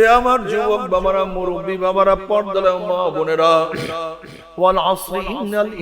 এ আমার যুবক বাবারা, মুরব্বী বাবারা মা বোনেরা। ওয়াল আসরি ইন্নাল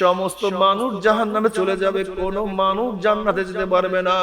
সমস্ত মানুষ জাহান্নামে চলে যাবে, কোন মানুষ জান্নাতে যেতে পারবে না।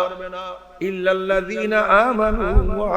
ইল্লাল্লাযীনা আমানু ওয়া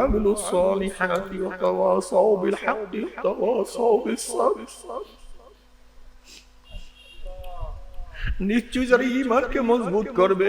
সালিহাতি ওয়া তাওয়াসাউ বিল হাক্কি ওয়া তাওয়াসাউ বিস সাবর যারা ঈমানকে মজবুত করবে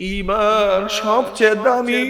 ঈমান সবচেয়ে দামি।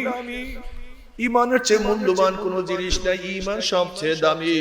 ঈমানের চেয়ে মূল্যবান কোনো জিনিস নাই ঈমান সবচেয়ে দামি।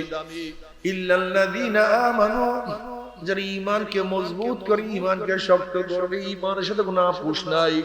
ইল্লাল্লাযীনা আমানু যারা ঈমানকে মজবুত করে ইমানকে শক্ত করবে ঈমানের সাথে কোনো আপোষ নাই।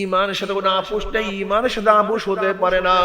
ঈমানের সাথে কোনো আপোষ নাই ঈমানের সাথে আপোষ হতে পারে না।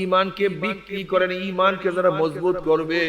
ঈমানকে বিক্রি করেন ইমানকে যারা মজবুত করবে।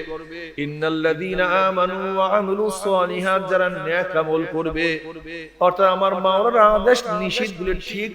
ইন্নাল্লাযীনা আমানু ওয়া সালিহাত, যারা নেক আমল করবে। অর্থাৎ আমার মাওলার আদেশ নিষেধগুলি ঠিক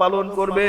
পালন করবে।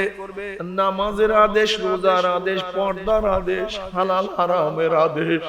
নামাজের আদেশ, রোজার আদেশ, পর্দার আদেশ, হালাল, হারামের আদেশ।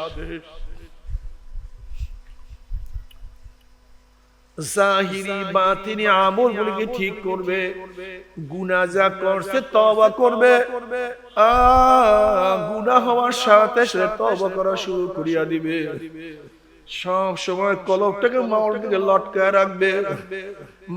জাহিরি বাতিনি আমল গুলিকে ঠিক করবে। গুনাহ যা করছে তওবা করবে। আ গুনাহ হওয়ার সাথে সাথে তওবা করা শুরু করিয়া দিবে। সব সময় কলকটাকে মাওর দিকে লটকায় রাখবে।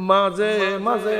মাঝে মাঝে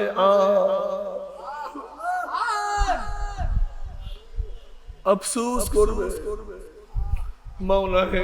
আফসুস করবে। মাওলা হে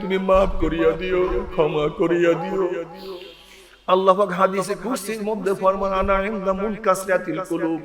তুমি মাফ করিয়া দিও ক্ষমা করিয়া দিও। আল্লাহ পাক হাদিসে কুরসির মধ্যে ফরমান, আনা ইনদা মুনকাসরাতিল কুলুব।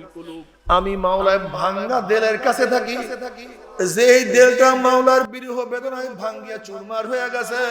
আমি মাওলায় ভাঙ্গা দেলের কাছে থাকি। যেই দেলটা মাওলার বিরহ বেদনায় ভাঙ্গিয়া চুরমার হয়ে গেছে,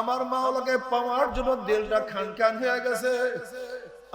আমার মাওলাকে পাওয়ার জন্য দেলটা খান খান হয়ে গেছে,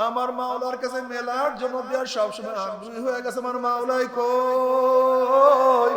আমার মাওলার কাছে মেলার জন্য দেওয়ার সবসময় আগ্রহী হয়ে গেছে। আমার মাওলাই কই?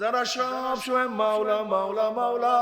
যারা সব সময় মাওলা মাওলা মাওলা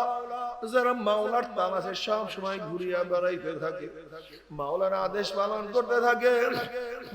যারা মাওলার তালাশে সব সময় ঘুরিয়া বেড়াইতে থাকে। মাওলার আদেশ পালন করতে থাকে।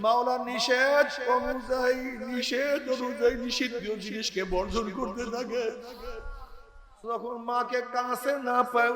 মাওলার নিষেধ অনুযায়ী নিষেধ অনুযায়ী নিষিদ্ধ জিনিসকে বর্জন করতে থাকে। যখন মাকে কাছে না পায়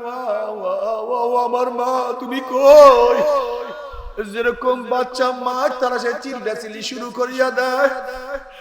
আমার মা, তুমি কই? যেরকম বাচ্চা মা তারা সে চিল্লা চিল্লি শুরু করিয়া দেয়।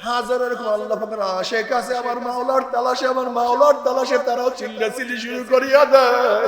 আল্লাহ পাকের আশেখ আছে, আমার মাওলার তালাশে, আমার মাওলার তালাশে, তারাও চিল্লা চিল্লি শুরু করিয়া দেয়।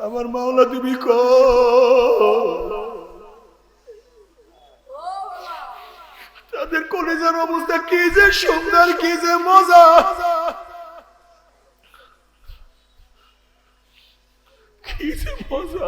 আমার মাওলা, তুমি কো। তাদের কলেজের অবস্থা কি যে সুন্দর, কি যে মজা কি যে মজা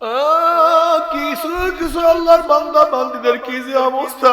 আহ, কিছু কিছু আল্লাহর বান্দা বান্দিদের কি যে অবস্থা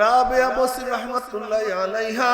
রাবেয়া বসির রহমতুল্লাহ আলাইহা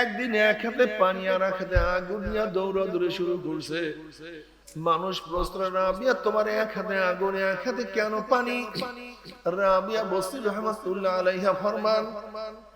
একদিন এক হাতে পানি আর এক হাতে আগুন নিয়ে দৌড়াদৌড়ি শুরু করছে। মানুষ প্রশ্ন, রাবিয়া, তোমার এক হাতে আগুন, এক হাতে কেন পানি? রাবিয়া বসির রহমতুল্লাহ আলাইহা ফরমান,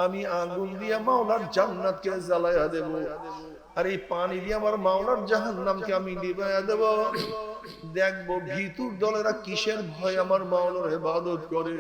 আমি আগুন দিয়া মাওলার জান্নাতকে জ্বালাইয়া দেব। আর এই পানি দিয়ে আমার মাওলার জাহান্নামকে আমি নিবাইয়া দেব। দেখব ভিতুর দলেরা কিসের ভয় আমার মাওলার ইবাদত করে?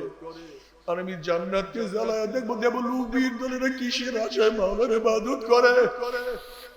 আর আমি জান্নাতকে জ্বালায়া দেখব দেব লুবির দলেরা কিসের আশায় মাওলার ইবাদত করে?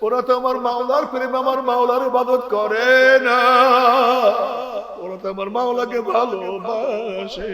ওরা তো আমার মাওলার প্রেম, আমার মাওলার ইবাদত করে না। ওরা তো আমার মাওলাকে ভালোবাসে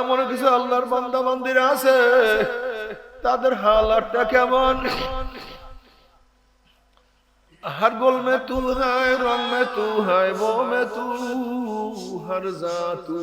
এমন কিছু আল্লাহর বান্দা মন্দির আছে? তাদের হালাতটা কেমন हर गोल में तू है रंग में तू है वो में तू हर जा तू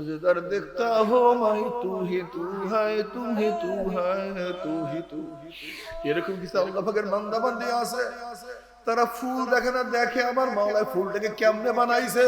जिधर दिखता हो माई तू ही तू है तू ही तू है तू ही तू এরকম কিছু আল্লাহ পাকের বান্দা বান্দি আছে তারা ফুল দেখে না দেখে আমার মাওলায় ফুলটাকে কেমনে বানাইছে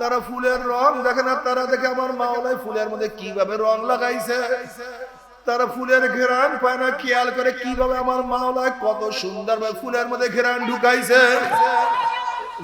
তারা ফুলের রং দেখে না তারা দেখে আমার মাওলায় ফুলের মধ্যে কিভাবে রং লাগাইছে তারা ফুলের ঘেরান পায় না, খেয়াল করে কীভাবে আমার মাওলা কত সুন্দর ফুলের মধ্যে ঘেরান ঢুকাইছে।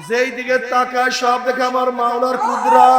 যেই দিকে তাকায় সব দেখে আমার মাওলার কুদরা।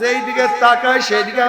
যেই দিকে তাকায়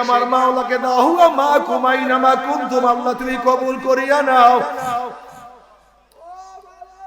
আমার মাওলাকে দাও। মা কুমাইনামা কুনতুম, আল্লাহ তুমি কবুল করিয়া নাও।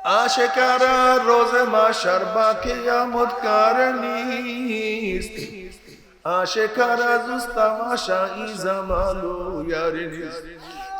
আশেকারা রোজে মাশার বাকি আমদ কারণিস আশেকারা জুস্তা মাশা ইজামালু ইয়ারিনিস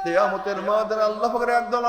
কিয়ামতের ময়দান আল্লাহ পাকের একদল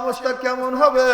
অবস্থা কেমন হবে?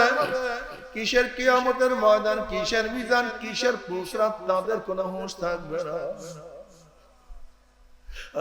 কিসের কিয়ামতের ময়দান, কিসের মিজান, কিসের পুসরাত, তাদের কোনো হুঁশ থাকবে না।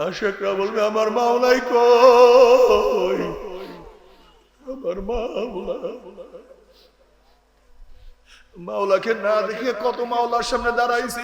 আশেকরা বলবে, আমার মাওলাই কই? আমার মাওলা মাওলাকে না দেখিয়ে কত মাওলার সামনে দাঁড়াইছি।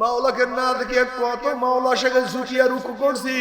মাওলাকে না দেখিয়ে কত মাওলার সাথে ঝুঁকিয়া রুকু করছি।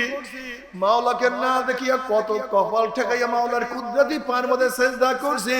মাওলাকে না দেখিয়া কত কপাল ঠেকাইয়া মাওলার কুদরতি পার মধ্যে সেজদা করছি।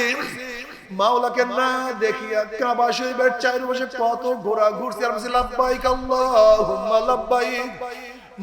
মাওলাকে না দেখিয়া কাবা শরীফের চার বসে কত ঘোরা ঘুরছি। আর বলছি, লাব্বাইক আল্লাহুম্মা, লাব্বাইক।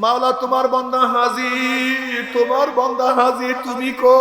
মাওলা, তোমার বন্দা হাজির, তোমার বন্দা হাজির, তুমি কো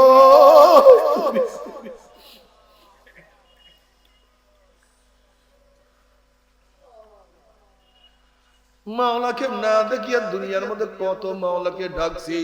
মাওলাকে না দেখিয়া দুনিয়ার মধ্যে কত মাওলাকে ডাকছি।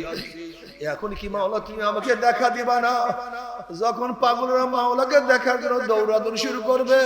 এখন কি মাওলা, তুমি আমাকে দেখা দিবা না? যখন পাগলরা মাওলাকে দেখার জন্য দৌড়াদৌড়ি শুরু করবে,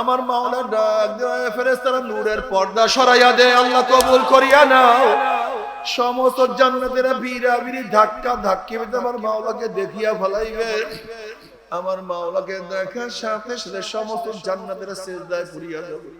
আমার মাওলা ডাক দেওয়া ফেরেস্তারা নূরের পর্দা সরাইয়া দে আল্লাহ কবুল করিয়া নাও। সমস্ত জান্নাতের ভিড়া ভিড়ি ধাক্কা ধাক্কি আমার মাওলাকে দেখিয়া ফলাইবে। আমার মাওলাকে দেখার সাথে সাথে সমস্ত জান্নাতের সেজদায় পুরিয়া যাবে।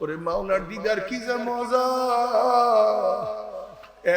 ওরে মাওলার দিদার কি যে মজা।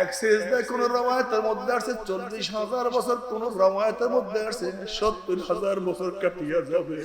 এক সেজদায় কোন রমায়তের মধ্যে আসছে চল্লিশ হাজার বছর কোন রমায়তের মধ্যে আসছে সত্তর হাজার বছর কাটিয়া যাবে।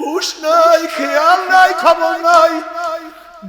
হুশ নাই খেয়াল নাই খবর নাই।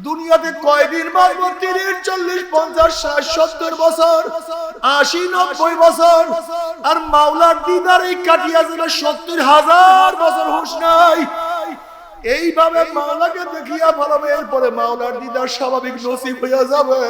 দুনিয়াতে কয়দিন বাঁচবো? তিরিশ চল্লিশ পঞ্চাশ ষাট সত্তর বছর আশি নব্বই বছর। আর মাওলার দিদার এই কাটিয়া যাবে সত্তর হাজার বছর হুশ নাই। এইভাবে মাওলাকে দেখিয়া ফলাবে এরপরে মাওলার দিদার স্বাভাবিক নসিব হইয়া যাবে।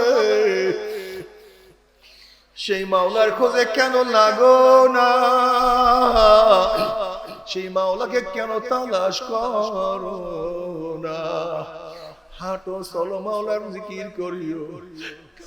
সেই মাওলার খোঁজে কেন লাগো না? সেই মাওলাকে কেন তালাশ করো না? হাঁটো, চলো মাওলার জিকির করিও।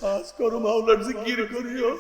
কাজ করো, মাওলার জিকির করিও।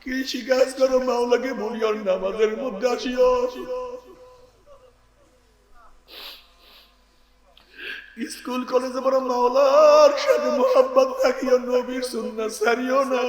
কৃষি কাজ করো, মাওলাকে বলিও নামাজের মধ্যে আসিও। স্কুল, কলেজে বড় মাওলার সাথে মোহাম্মত থাকিও, নবীর সুন্না সারিও না।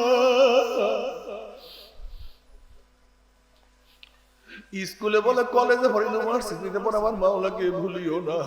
স্কুলে বলে কলেজে পড়ে ইউনিভার্সিটিতে পড়ে আমার মাওলাকে ভুলিও না।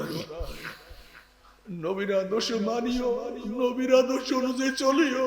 নবীর আদর্শ মানিও, নবীর আদর্শ অনুযায়ী চলিও।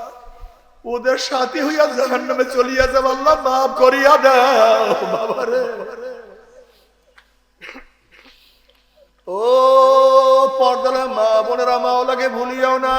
ওদের সাথে হইয়া জাহান্নামে চলিয়া যাবে আল্লাহ মাফ করিয়া দাও ও পর্দালা মা বোনেরা, মাওলাকে ভুলিও না।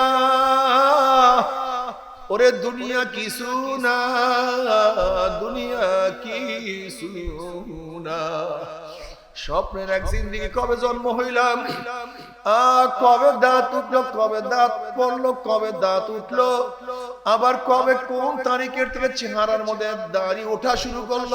ওরে দুনিয়া কিছু না, দুনিয়া কিছু না। স্বপ্নের এক জিন্দিগি কবে জন্ম হইলাম? কবে দাঁত উঠল, কবে দাঁত পড়ল, কবে দাঁত উঠল? আবার কবে কোন তারিখের থেকে চেহারার মধ্যে দাড়ি ওঠা শুরু করল?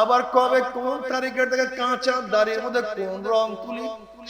আবার কবে কোন তারিখের থেকে কাঁচা দাড়ির মধ্যে কোন রং তুলি,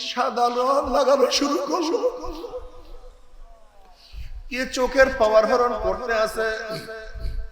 সাদা রং লাগানো শুরু করল? কে চোখের পাওয়ার হরণ করতে আছে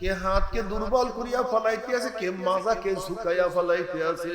কে হাতকে দুর্বল করিয়া ফলাইতে আছে কে মাজাকে ঝুঁকাইয়া ফলাইতে আছে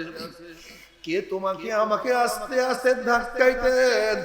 কে তোমাকে আমাকে আস্তে আস্তে ধাক্কাইতে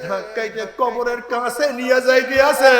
ধাক্কাইতে কবরের কাছে নিয়ে যাইতে আছে।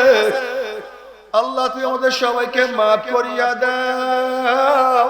আল্লাহ তুই আমাদের সবাইকে মাফ করিয়া দাও।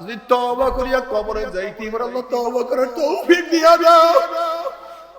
যদি তওবা করিয়া কবরে যাইতে এবার আল্লাহ তওবা করার তৌফিক দিয়া দাও।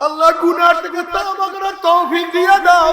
আল্লাহ গুনাহ থেকে তওবা করার তৌফিক দিয়া দাও।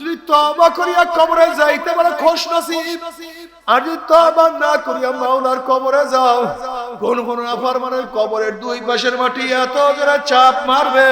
যদি তবা করিয়া কবরে যাইতে পারে খোশ নসিব আর যদি তবা না করিয়া মাওলার কবরে যাও। কোন কোন আফার মানে কবরের দুই পাশের মাটি এত জোরে চাপ মারবে।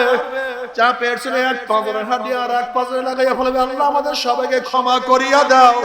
চাপের ছেলে এক পাঁচরের হাঁটি আর এক পাঁচরে লাগাইয়া ফেলবে। আল্লাহ আমাদের সবাইকে ক্ষমা করিয়া দাও।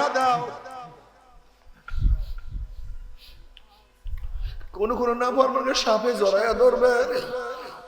কোন কোন না ফরমানকে সাপে জড়াইয়া ধরবে।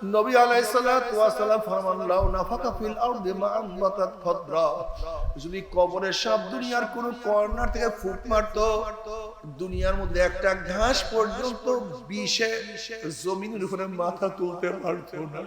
নবী আলাইহিস সালাতু নাফাকা ফিল যদি কবরের দুনিয়ার কোন কর্নার থেকে ফুট মারতো, দুনিয়ার মধ্যে একটা ঘাস পর্যন্ত বিষে জমিনের উপরে মাথা তুলতে পারতো না।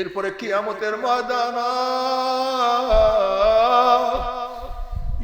এরপরে কিয়ামতের ময়দান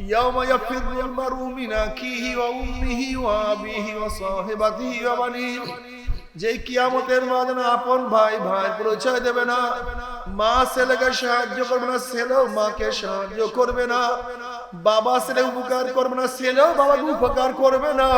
يوم يفر المرء من أخيه وأمه وأبيه وصاحبته وبنيه যে কিয়ামতের ময়দানে আপন ভাই ভাই পরিচয় দেবে না মা ছেলেকে সাহায্য করবে না ছেলেও মাকে সাহায্য করবে না বাবা ছেলে উপকার করবে না ছেলেও বাবাকে উপকার করবে না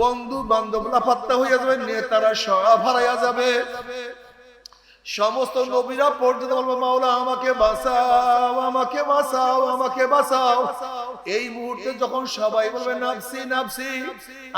বন্ধু বান্ধব লাপাত্তা হইয়া যাবে নেতারা সব হারাইয়া যাবে সমস্ত নবীরা পর্যন্ত বলব, মাওলা, আমাকে বাঁচাও আমাকে বাঁচাও আমাকে বাঁচাও। এই মুহূর্তে যখন সবাই বলবে, নাফসি নাফসি,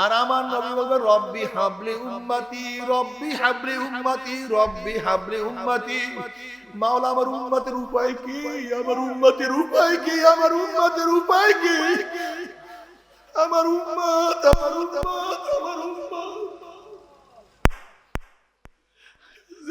আর আমার নবী বলবে, রব্বি হাবলি উম্মতি, রব্বি হাবলি উম্মতি, রব্বি হাবলি উম্মতি। মাওলা, আমার উম্মতের উপায় কি? আমার উম্মতের উপায় কি? আমার উম্মতের উপায় কি? আমার উম্মত আমার উম্মত, আমার উম্মত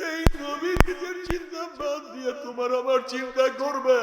যেই নবী নিজের চিন্তা বাদ দিয়ে তোমার চিন্তা করবে।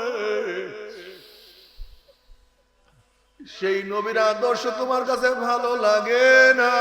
সেই নবীর আদর্শ তোমার কাছে ভালো লাগে না।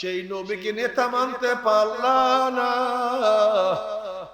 সেই নবীকে নেতা মানতে পারলা না।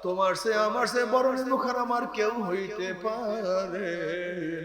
তোমার সে আমার সে বড় মুখার আমার কেউ হইতে পারে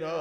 না।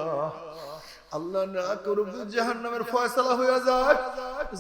আল্লাহ না করুক জাহান নামের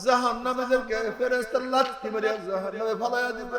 জাহান ফেরেস্তার জাহান নামে ফালাইয়া দিবে।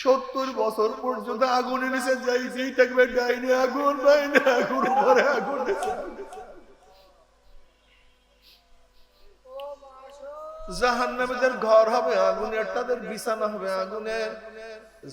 সত্তর বছর পর্যন্ত আগুনের নিচে যাই যেই থাকবে গাইনে আগুন, বাইনে আগুন, উপরে আগুন। জাহান্নামীদের ঘর হবে আগুনের তাদের বিছানা হবে আগুনের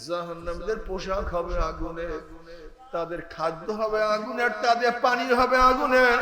জাহান্নামীদের পোশাক হবে আগুনের তাদের খাদ্য হবে আগুনের, তাদের পানি হবে আগুনের।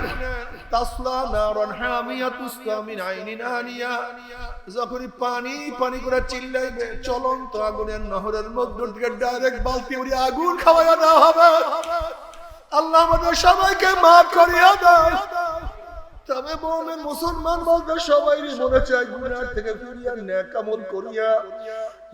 যখনই পানি পানি করে চিল্লাইবে, চলন্ত আগুনের নহরের মধ্য থেকে ডাইরেক্ট বালতি আগুন খাওয়াইয়া দেওয়া হবে। আল্লাহ আমাদের সবাইকে মাফ করিয়া তবে মোমেন মুসলমান বলতে সবাই মনে চায় গুনার থেকে ফিরিয়া ন্যাক আমল করিয়া।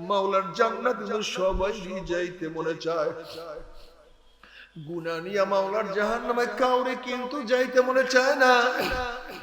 মাওলার জান্নাত সবাই যাইতে মনে চায়। গুনা নিয়া মাওলার জাহান নামে কাউরে কিন্তু যাইতে মনে চায় না।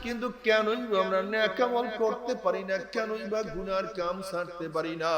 কিন্তু কেনই আমরা ন্যাকামল করতে পারি না, কেনই বা গুনার কাম ছাড়তে পারি না।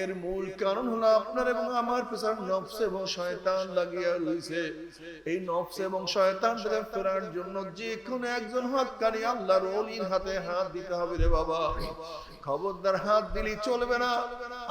এর মূল কারণ হলো আপনার এবং আমার নফস এবং শয়তান লাগিয়া এই নফস এবং শয়তান থেকে ফেরার জন্য যে কোনো একজন হাক্কানি আল্লাহর হাতে হাত দিতে হবে রে বাবা। খবরদার হাত দিলি চলবে না।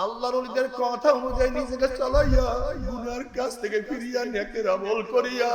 আল্লাহর অলিদের কথা অনুযায়ী নিজেকে চালাইয়া গুনার কাছ থেকে ফিরিয়া নেকের আমল করিয়া,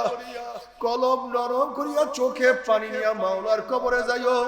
কলম নরম করিয়া চোখে পানি নিয়া মাওলার কবরে যাইও।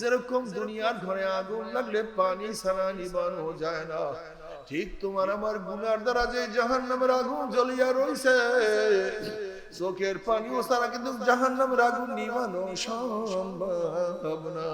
যেরকম দুনিয়ার ঘরে আগুন লাগলে পানি ছাড়া নিবানো যায় না। ঠিক তোমার আমার গুনার দ্বারা যে জাহান নামের আগুন জ্বলিয়া রইছে। চোখের পানিও ছাড়া কিন্তু জাহান নামের আগুন নিবানো সম্ভব না।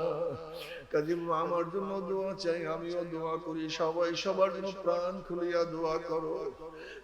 আমার জন্য দোয়া চাই, আমিও দোয়া করি। সবাই সবার জন্য প্রাণ খুলিয়া দোয়া করো,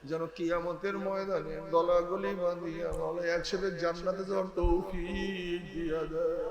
যেন কিয়ামতের ময়দানে গলাগলি বাঁধিয়া বলে, একসাথে জান্নাতে যাওয়ার তৌফিক দিয়া দেয়।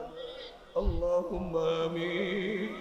আল্লাহুম্মা আমিন।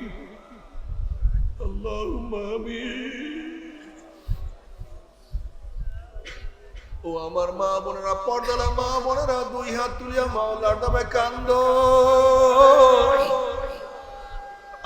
ও আমার মা বোনেরা, পর্দালা মা বোনেরা, দুই হাত তুলিয়া মাওলার দামে কান্দ।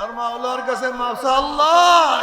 আর মাওলার কাছে মাফসা আল্লাহ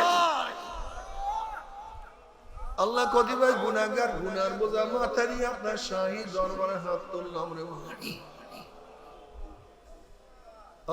আল্লাহ কতিবার গুনাগার গুনার বোঝা মাথারি আপনার শাহী দরবারে হাত তুললাম রে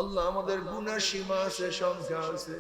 আল্লাহ আমাদের গুনার সীমা আছে, সংখ্যা আছে।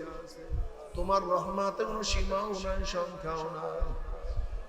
তোমার রহমাতের কোনো সীমাও নাই, সংখ্যাও নাই।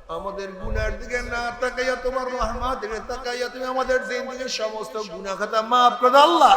আমাদের গুনার দিকে না তাকাইয়া, তোমার রহমাত দিকে তাকাইয়া তুমি আমাদের দিকে সমস্ত গুনা খাতা মাফ করে আল্লাহ।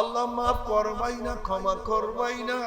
আল্লাহ মাফ করবাই না, ক্ষমা করবাই না।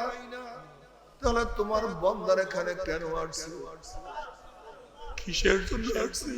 তাহলে তোমার বন্দার এখানে কেন আসছে? কিসের জন্য আসছে?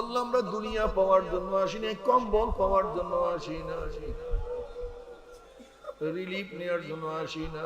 আল্লাহ আমরা দুনিয়া পাওয়ার জন্য আসি না কম্বল পাওয়ার জন্য আসি না রিলিফ নেওয়ার জন্য আসি না।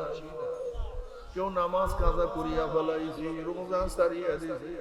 কেউ নামাজ কাজা করিয়া ফেলাইছি রোজা সারিয়া দিছি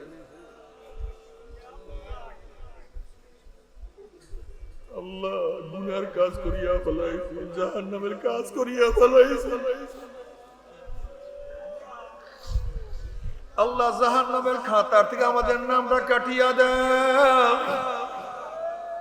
আল্লাহ গুনার কাজ করিয়া ফেলাইছি, জাহান্নামের কাজ করিয়া ফেলাইছি। আল্লাহ জাহান্নামের খাতার থেকে আমাদের নামটা কাটিয়া দেয়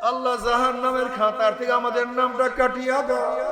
আল্লাহ জাহান্নামের খাতার থেকে আমাদের নামটা কাটিয়া দেয়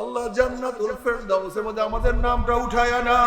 আল্লাহ জান্নাতুল ফেরদাউসের মধ্যে আমাদের নামটা উঠায়া না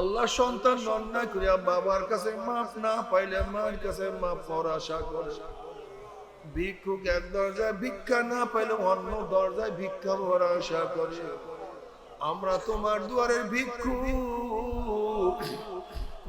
আল্লাহ সন্তান অন্যায় করিয়া বাবার কাছে মাপ না পাইলে মার কাছে মাফ পাওয়ার আশা করে। ভিক্ষুক এক দরজায় ভিক্ষা না পাইলে অন্য দরজায় ভিক্ষা পাওয়ার আশা করে। আমরা তোমার দুয়ারের ভিক্ষু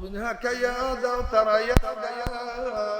মিনহা কাইয়া দাও, তারাইয়া দাও।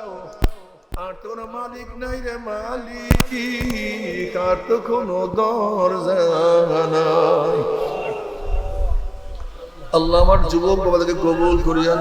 আর তোর মালিক নাই রে মালিক, আর তো কোনো দরজা নাই। আল্লাহ আমার যুবক বাবাদেরকে কবুল করিয়া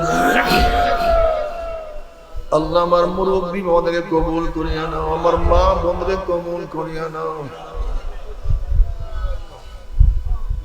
আল্লাহ আমার মুরব্বী বাবাদেরকে কবুল করিয়া নাও। আমার মা বোনদেরকে কবুল করিয়া নাও।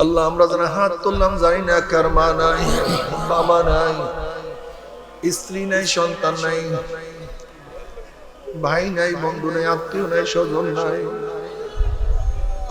আল্লাহ, আমরা যারা হাত তুললাম, জানি না কার মা নাই, বাবা নাই, স্ত্রী নাই, সন্তান নাই। ভাই নাই, বন্ধু নাই, আত্মীয় নাই, স্বজন নাই।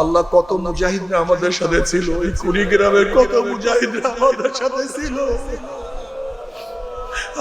আল্লাহ কত মুজাহিদরা আমাদের সাথে ছিল, এই কুড়িগ্রামের কত মুজাহিদরা আমাদের সাথে ছিল।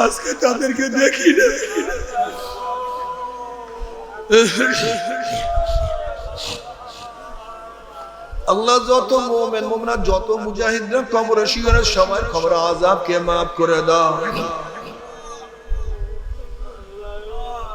আজকে তাদেরকে দেখি না। আল্লাহ যত মোমেন মোমনা যত মুজাহিদরা কবরে শিগরের সময় খবর আজাবকে মাফ করে দাও।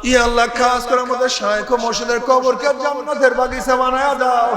ই আল্লাহ খাস করে আমাদের শায়খ মসজিদের কবরকে জান্নাতের বাগিচা বানায়া দাও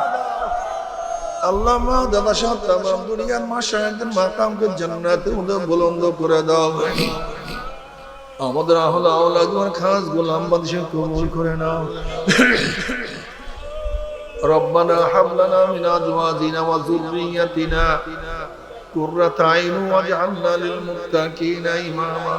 আল্লাহ মা দাদা সাহেব তামাম দুনিয়ার মা শাহেদের মাকামকে জান্নাতের মধ্যে বুলন্দ করে দাও আমাদের আহল আওলাদ খাস গোলাম বাদশাহ কবুল করে নাও ربنا هب لنا من ازواجنا وذريتنا قرة عين واجعلنا للمتقين اماما